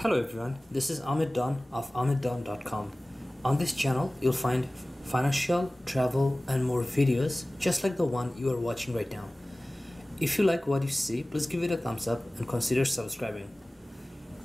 Hello everyone, this is Ahmed Dawn of AhmedDawn.com. On this channel, you'll find financial, travel, and more videos just like the one you are watching right now. If you like what you see, please give it a thumbs up and consider subscribing.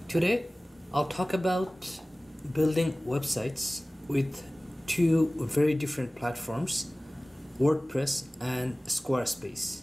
Today, I'll talk about building websites with two very different platforms WordPress and Squarespace.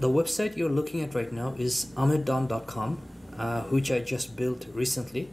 The website you're looking at right now is AhmedDawn.com uh, which I just built recently,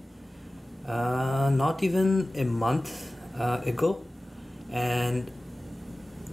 uh, not even a month uh, ago. And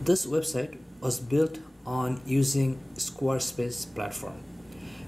this website was built on using Squarespace platform.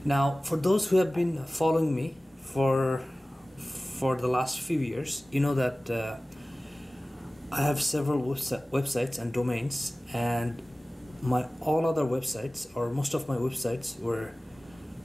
Now, for those who have been following me for for the last few years, you know that uh, I have several websi- websites and domains, and my all other websites or most of my websites were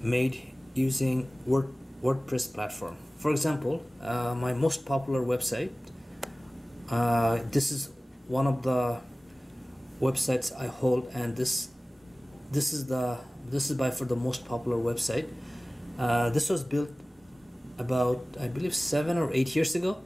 made using Word, WordPress platform. For example, uh, my most popular website, uh, this is one of the websites I hold and this this is the this is by for the most popular website. Uh, this was built about I believe seven or eight years ago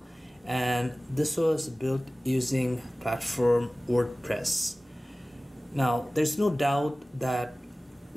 and this was built using platform WordPress. Now there's no doubt that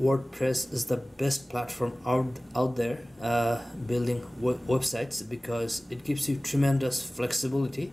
WordPress is the best platform out out there uh, building w- websites because it gives you tremendous flexibility,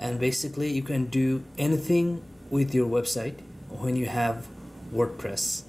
and basically you can do anything with your website when you have WordPress.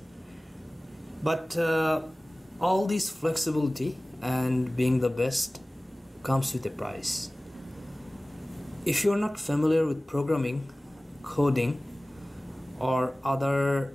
But uh, all this flexibility and being the best comes with a price. If you're not familiar with programming, coding, or other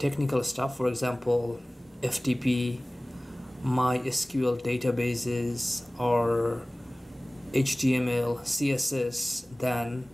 technical stuff, for example, FTP, MySQL databases, or HTML, CSS, then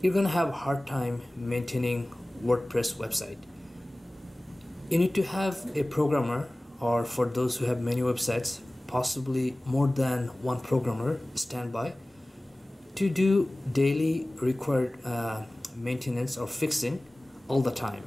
you're gonna have a hard time maintaining WordPress website. You need to have a programmer, or for those who have many websites, possibly more than one programmer standby to do daily required uh, maintenance or fixing all the time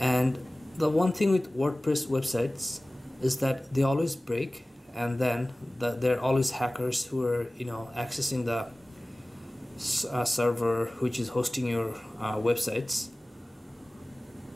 and the one thing with WordPress websites is that they always break, and then the, there are always hackers who are you know accessing the uh, server which is hosting your uh, websites.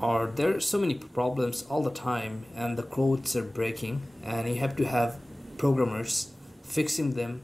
Or there are so many problems all the time, and the codes are breaking, and you have to have programmers fixing them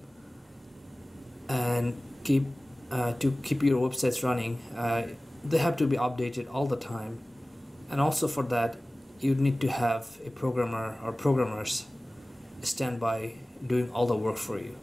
and keep uh, to keep your websites running. Uh, they have to be updated all the time and also for that you need to have a programmer or programmers stand by doing all the work for you.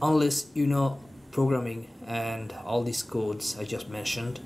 Unless you know programming and all these codes i just mentioned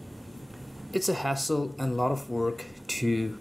it's a hassle and a lot of work to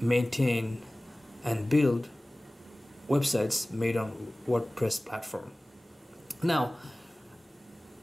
maintain and build websites made on wordpress platform. Now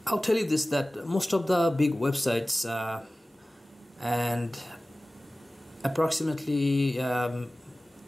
i'll tell you this that most of the big websites uh, and approximately um,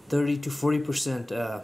30 to 40 percent uh,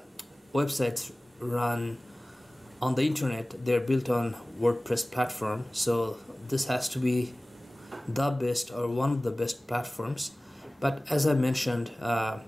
websites run on the internet. They're built on wordpress platform. So this has to be the best or one of the best platforms. But as i mentioned uh,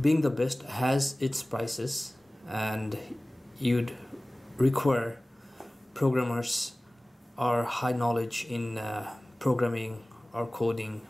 being the best has its prices and you'd require programmers or high knowledge in uh, programming or coding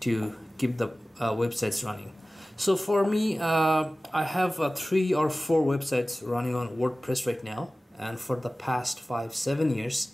to keep the uh, websites running. So for me, uh, I have uh, three or four websites running on WordPress right now, and for the past five seven years,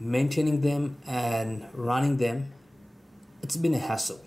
maintaining them and running them, it's been a hassle.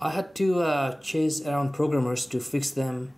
I had to uh, chase around programmers to fix them,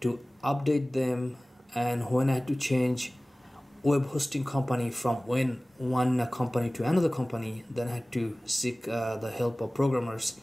to update them, and when I had to change web hosting company from when one company to another company then I had to seek uh, the help of programmers.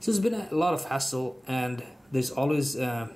So it's been a lot of hassle and there's always uh,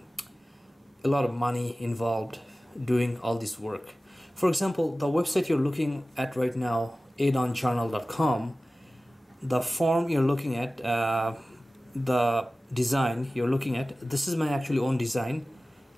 a lot of money involved doing all this work. For example the website you're looking at right now adawnjournal.com the form you're looking at uh, the design you're looking at this is my actually own design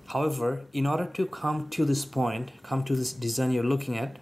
However, in order to come to this point, come to this design you're looking at,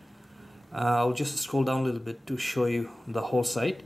uh, I'll just scroll down a little bit to show you the whole site.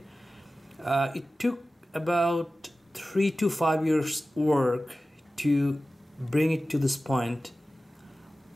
Uh, it took about three to five years work to bring it to this point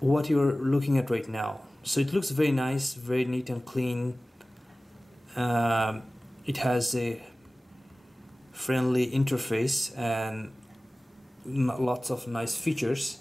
what you're looking at right now. So it looks very nice very neat and clean. Um, it has a friendly interface and lots of nice features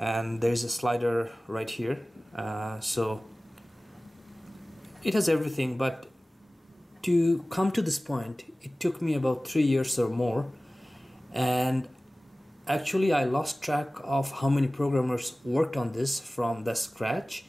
and there's a slider right here. Uh, so it has everything but to come to this point it took me about three years or more. And actually i lost track of how many programmers worked on this from the scratch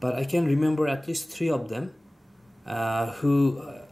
but i can remember at least three of them uh, who uh,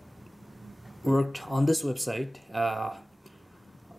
worked on this website uh,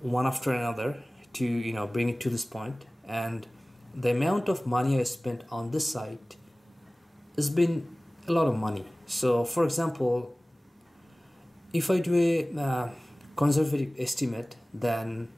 one after another to you know bring it to this point. And the amount of money i spent on this site has been a lot of money. So for example if i do a uh, conservative estimate then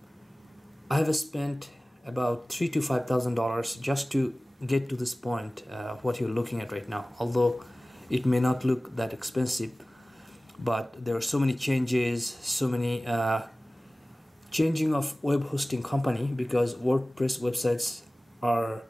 i have spent about three to five thousand dollars just to get to this point uh, what you're looking at right now. Although it may not look that expensive but there are so many changes so many uh, changing of web hosting company because wordpress websites are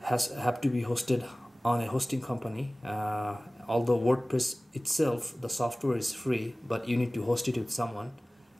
has have to be hosted on a hosting company uh, although wordpress itself the software is free but you need to host it with someone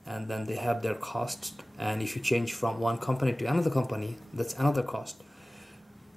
and then they have their costs and if you change from one company to another company that's another cost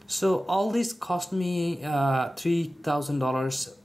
so all this cost me uh, three thousand dollars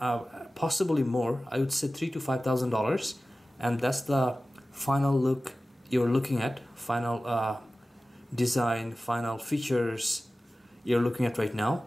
uh, possibly more. I would say three to five thousand dollars, and that's the final look you're looking at. Final uh, design, final features you're looking at right now.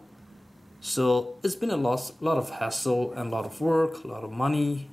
So it's been a lot, lot of hassle and a lot of work, a lot of money,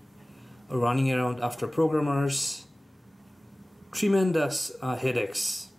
running around after programmers, tremendous uh, headaches.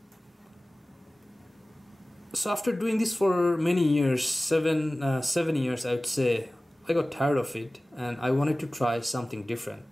So after doing this for many years, seven uh, seven years, I would say, I got tired of it and I wanted to try something different.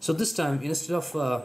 So this time, instead of uh,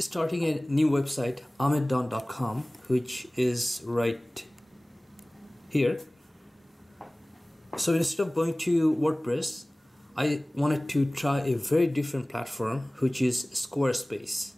starting a new website, ahmeddawn.com, which is right here. So instead of going to WordPress, I wanted to try a very different platform, which is Squarespace.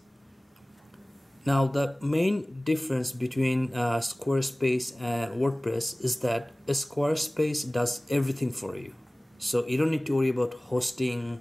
Now, the main difference between uh, Squarespace and WordPress is that Squarespace does everything for you so you don't need to worry about hosting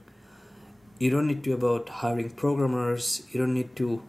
you don't need to about hiring programmers. You don't need to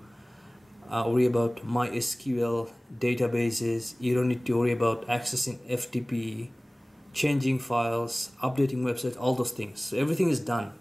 uh, worry about mysql databases. You don't need to worry about accessing ftp changing files updating websites all those things. So everything is done.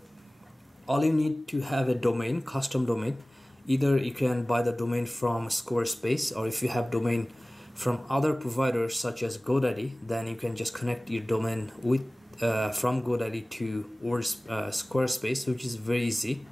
All you need to have a domain custom domain. Either you can buy the domain from squarespace or if you have domain from other providers such as godaddy then you can just connect your domain with uh, from GoDaddy to Word, uh, Squarespace, which is very easy.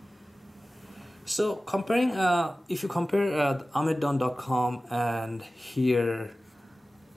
So comparing, uh, if you compare uh, ahmeddawn.com and here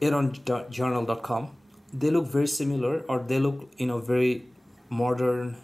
adawnjournal.com, they look very similar or they look you know very modern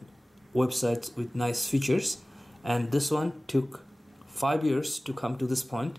websites with nice features. And this one took five years to come to this point.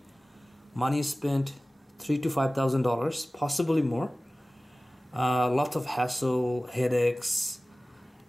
Money spent three to five thousand dollars possibly more uh, lots of hassle, headaches,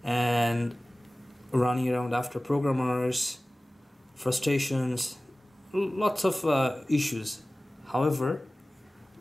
and running around after programmers, frustrations, lots of uh, issues. However,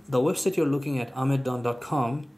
the website you're looking at, ahmeddawn.com,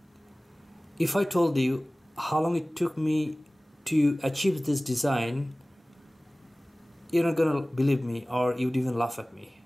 if I told you how long it took me to achieve this design, you're not gonna believe me or you'd even laugh at me.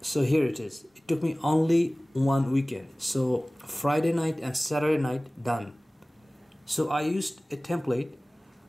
So here it is took me only one weekend. So friday night and saturday night done. So i used a template.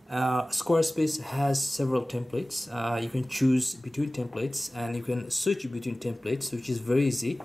Uh, squarespace has several templates. Uh, you can choose between templates and you can switch between templates which is very easy.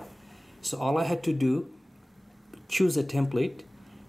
So all i had to do choose a template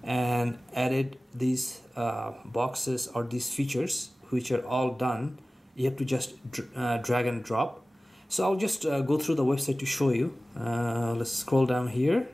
and added these uh, boxes or these features which are all done. You have to just dr uh, drag and drop so I'll just uh, go through the website to show you. Uh, let's scroll down here.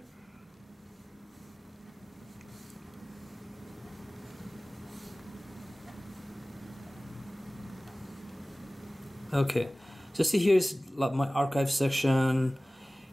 Okay. So see here's my archive section.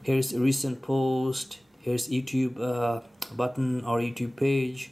Here's recent post. Here's YouTube uh, button or YouTube page.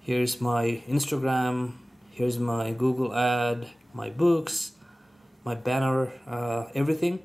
Here's my Instagram. Here's my Google ad my books my banner uh, everything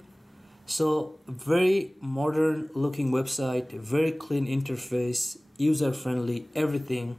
So very modern looking website, very clean interface, user friendly, everything.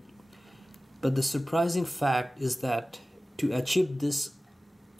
But the surprising fact is that to achieve this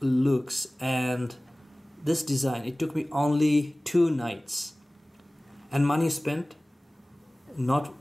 looks and this design, it took me only two nights. And money spent not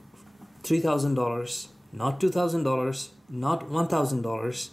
$3,000, not $2,000, not $1,000.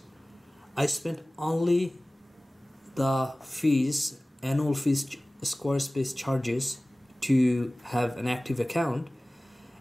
I spent only the fees, annual fees Squarespace charges to have an active account.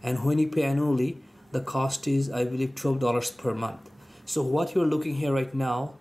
And when you pay annually, the cost is, I believe, $12 per month. So what you're looking here right now,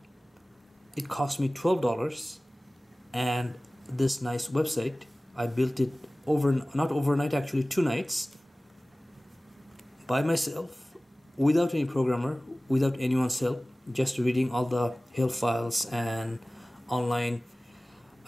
it cost me $12 and this nice website, I built it over, not overnight, actually two nights by myself without any programmer, without anyone's help, just reading all the help files and online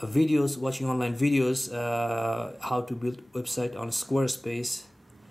uh, videos, watching online videos, uh, how to build website on Squarespace.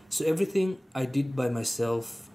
So everything I did by myself,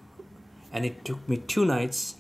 and it took me two nights,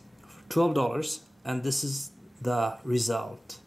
twelve dollars, and this is the result.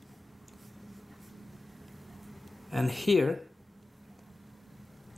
And here,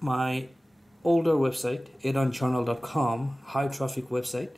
my older website, adawnjournal.com, high traffic website,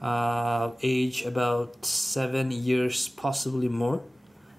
uh, age about seven years, possibly more.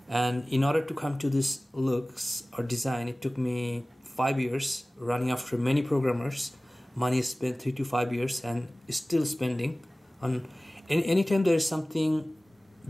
And in order to come to this looks or design, it took me five years running after many programmers. Money spent three to five years and still spending on any anytime there is something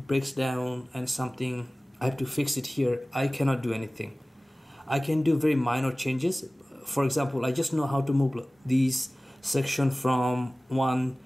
breaks down and something I have to fix it here, I cannot do anything. I can do very minor changes, for example, I just know how to move these section from one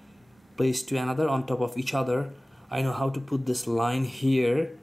place to another on top of each other. I know how to put this line here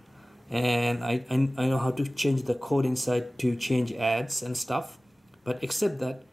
and I, I, I know how to change the code inside to change ads and stuff. But except that,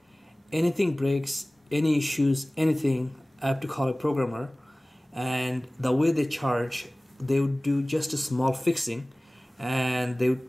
anything breaks, any issues, anything, I have to call a programmer. And the way they charge, they would do just a small fixing and they would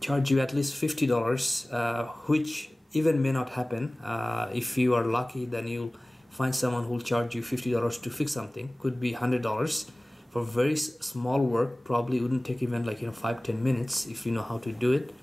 charge you at least $50, uh, which even may not happen. Uh, if you are lucky, then you'll find someone who'll charge you $50 to fix something. Could be $100 for very small work. Probably wouldn't take even like you know five ten minutes if you know how to do it.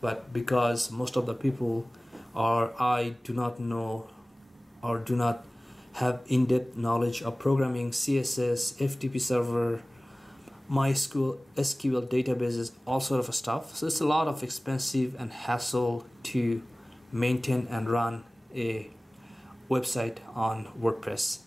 But because most of the people are I do not know or do not have in-depth knowledge of programming, CSS, FTP server, MySQL, SQL databases, all sort of stuff. So it's a lot of expensive and hassle to maintain and run a website on WordPress.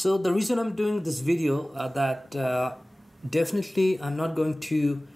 So the reason I'm doing this video uh, that uh, definitely I'm not going to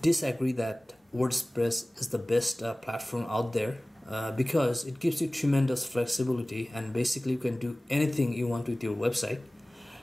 disagree that WordPress is the best uh, platform out there uh, because it gives you tremendous flexibility and basically you can do anything you want with your website.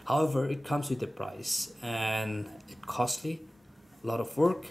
However, it comes with a price and it costly, a lot of work,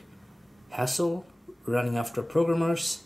hassle, running after programmers,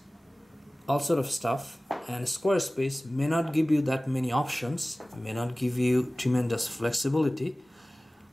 all sort of stuff. And Squarespace may not give you that many options, may not give you tremendous flexibility.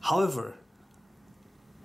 However,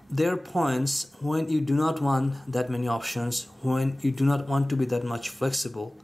there are points when you do not want that many options, when you do not want to be that much flexible.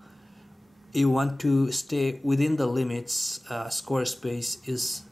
You want to stay within the limits uh, Squarespace is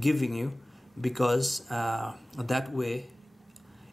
giving you because uh, that way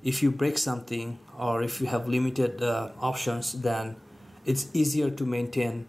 if you break something or if you have limited uh, options then it's easier to maintain.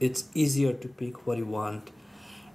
It's easier to pick what you want.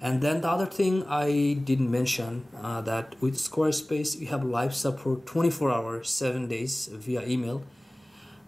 And then the other thing i didn't mention uh, that with squarespace you have live support 24 hours 7 days via email.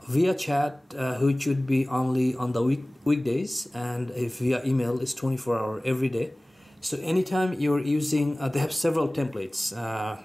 Via chat uh, which would be only on the week weekdays and if via email is 24 hour every day. So anytime you're using uh, they have several templates uh,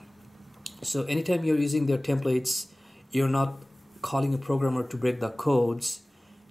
so anytime you're using their templates you're not calling a programmer to break the codes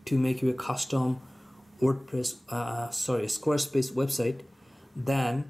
to make you a custom wordpress uh, sorry squarespace website then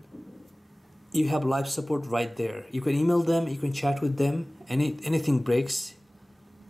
you have live support right there. You can email them you can chat with them. Any anything breaks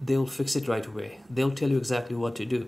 they'll fix it right away. They'll tell you exactly what to do.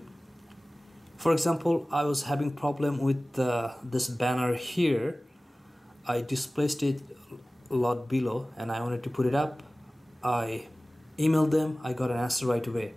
For example i was having problem with uh, this banner here. I displaced it a lot below and I wanted to put it up. I emailed them, I got an answer right away.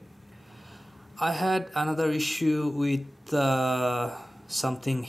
I had another issue with uh, something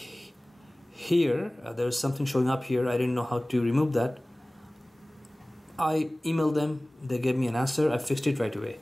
here. Uh, there was something showing up here. I didn't know how to remove that. I emailed them, they gave me an answer, I fixed it right away.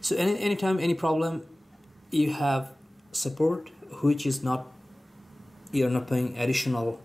so any anytime any problem you have support which is not you're not paying additional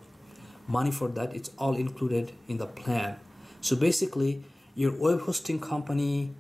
money for that it's all included in the plan so basically your web hosting company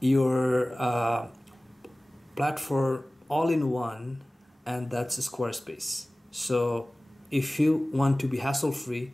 your uh, platform all in one and that's squarespace so if you want to be hassle free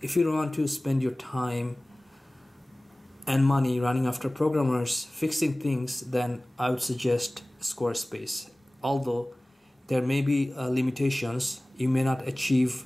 if you don't want to spend your time and money running after programmers fixing things then i would suggest squarespace although there may be uh, limitations you may not achieve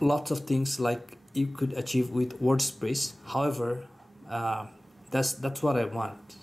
lots of things like you could achieve with WordPress. However, uh, that's that's what I want.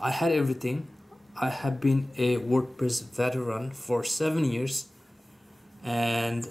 I had everything. I have been a WordPress veteran for seven years, and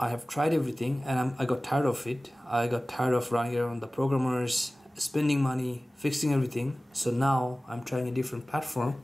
I have tried everything, and I'm, I got tired of it. I got tired of running around the programmers, spending money, fixing everything. So now I'm trying a different platform,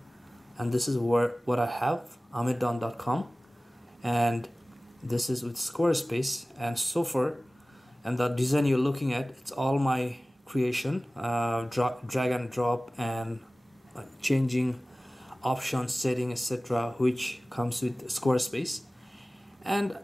and this is where what I have, ahmeddawn.com, and this is with Squarespace and so far and the design you're looking at it's all my creation uh, dra- drag and drop and changing options setting etc which comes with Squarespace. And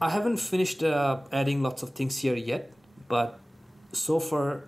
I haven't finished uh, adding lots of things here yet but so far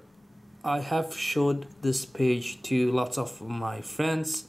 I have showed this page to lots of my friends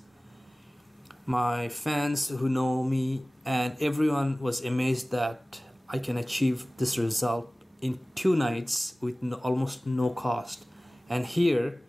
my fans who know me and everyone was amazed that I can achieve this result in two nights with no, almost no cost. And here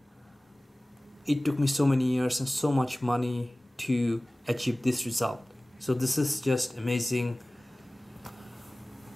it took me so many years and so much money to achieve this result. So this is just amazing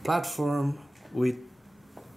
platform with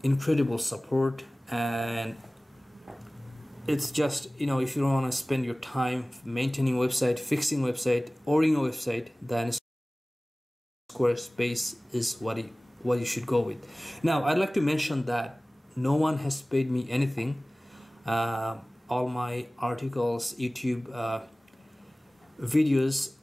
incredible support and it's just you know if you don't want to spend your time maintaining website fixing website ordering a website then squarespace is what what you should go with. Now i'd like to mention that no one has paid me anything. Uh, all my articles youtube uh, videos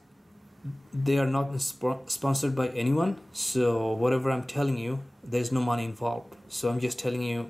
they are not sp- sponsored by anyone so whatever i'm telling you there's no money involved so i'm just telling you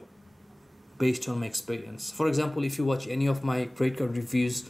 based on my experience. For example, if you watch any of my credit card reviews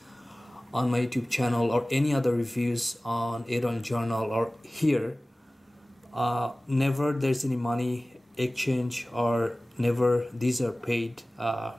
on my YouTube channel or any other reviews on A Dawn Journal or here, uh, never there's any money exchange or never these are paid uh,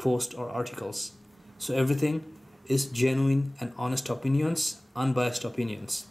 post or articles. So everything is genuine and honest opinions, unbiased opinions.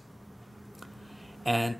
And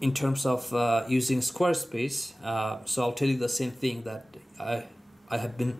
in terms of uh, using Squarespace, uh, so I'll tell you the same thing that I I have been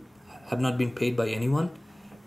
have not been paid by anyone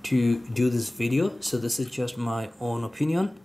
to do this video so this is just my own opinion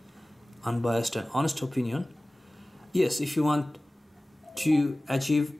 unbiased and honest opinion yes if you want to achieve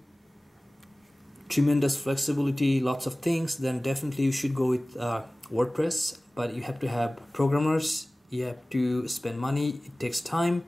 tremendous flexibility lots of things then definitely you should go with uh, wordpress but you have to have programmers you have to spend money it takes time.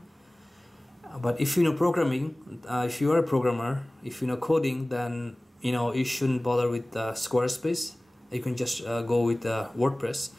But if you know programming uh, if you are a programmer if you know coding then you know you shouldn't bother with uh, Squarespace. You can just uh, go with uh, WordPress.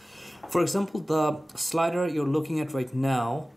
For example the slider you're looking at right now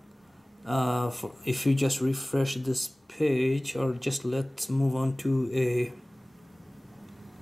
uh, for, if you just refresh this page or just let's move on to a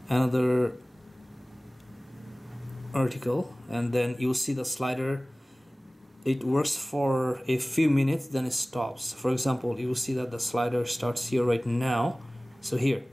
another article and then you'll see the slider. It works for a few minutes then it stops. For example you will see that the slider starts here right now. So here.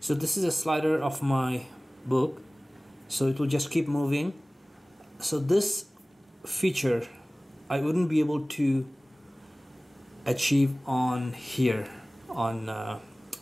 So this is a slider of my book. So it will just keep moving. So this feature I wouldn't be able to achieve on here on uh,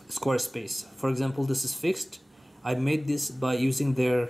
Squarespace. For example this is fixed I made this by using their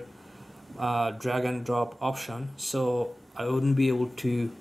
uh, drag and drop option so I wouldn't be able to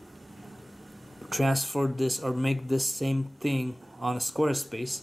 transfer this or make this same thing on Squarespace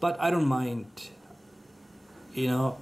but I don't mind you know?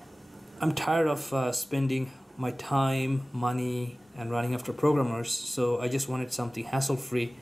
I'm tired of uh, spending my time money and running after programmers so i just wanted something hassle free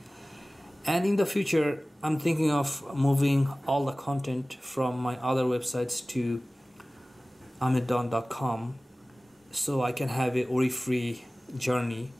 and in the future i'm thinking of moving all the content from my other websites to ahmeddawn.com so i can have a worry free journey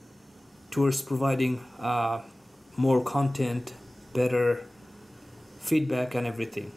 towards providing uh, more content better feedback and everything.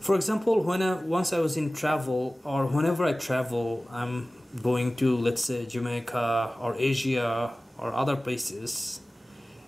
For example when I, once i was in travel or whenever i travel i'm going to let's say Jamaica or Asia or other places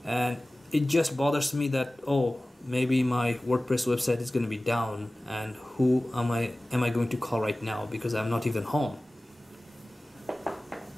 and it just bothers me that oh maybe my WordPress website is going to be down and who am I am I going to call right now because I'm not even home?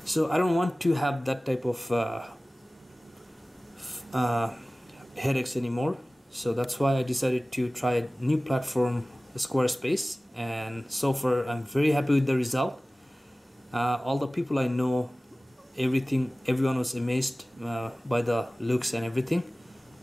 So I don't want to have that type of uh, uh, headaches anymore. So that's why I decided to try a new platform Squarespace and so far I'm very happy with the result. Uh, all the people I know everything everyone was amazed uh, by the looks and everything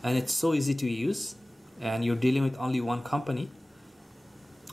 and it's so easy to use and you're dealing with only one company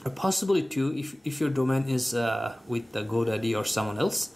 or possibly two if, if your domain is uh, with the GoDaddy or someone else.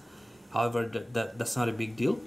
However that, that that's not a big deal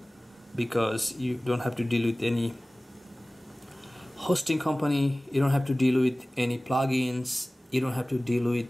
because you don't have to deal with any hosting company. You don't have to deal with any plugins. You don't have to deal with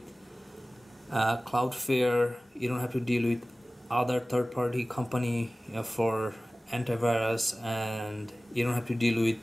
uh, Cloudflare. You don't have to deal with other third-party company you know, for antivirus and you don't have to deal with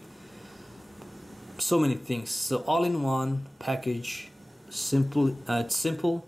so many things. So all in one package simple uh, it's simple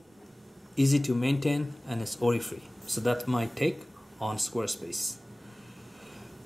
easy to maintain and it's worry free. So that's my take on squarespace.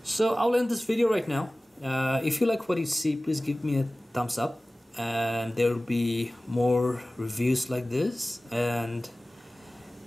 So i'll end this video right now. Uh, if you like what you see please give me a thumbs up and there will be more reviews like this and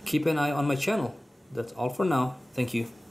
keep an eye on my channel. That's all for now. Thank you